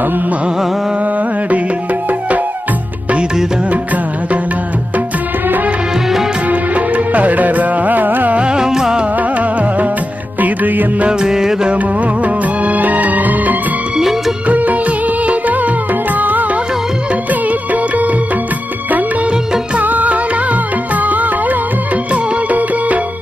அம்மாடி இதுதான் காதலா? அடராமா இது என்ன வேதமோ?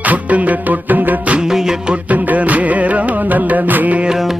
கொட்டுங்க கொட்டுங்க துண்ணிய கொட்டுங்க நேரம் நல்ல நேரம்.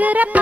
இருக்கிற